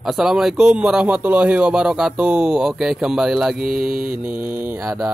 Assalamualaikum warahmatullahi wabarakatuh. Oke, kembali lagi. Ini ada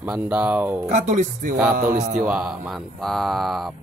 Mandau Katulistiwa. Katulistiwa. Mantap.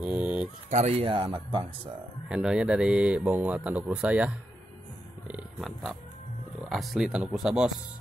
Nih, Karya anak bangsa. handle-nya dari Bongol Tanduk Rusa ya. Nih, mantap. Itu asli Tanduk Rusa, Bos.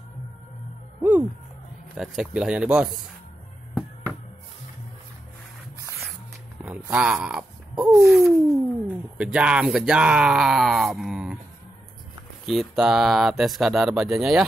Wuh. Kita cek bilahnya nih, Bos. Mantap. Uh, kejam, kejam. Kita tes kadar bajanya ya.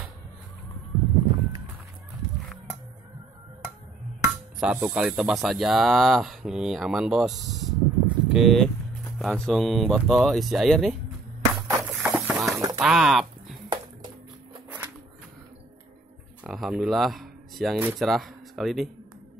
Satu kali tebas saja. Nih aman, Bos. Oke. Langsung botol isi air nih. Mantap. Alhamdulillah siang ini cerah sekali nih.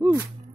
Uh.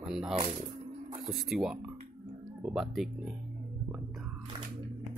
Mandau. Kustiwa batik nih. Mantap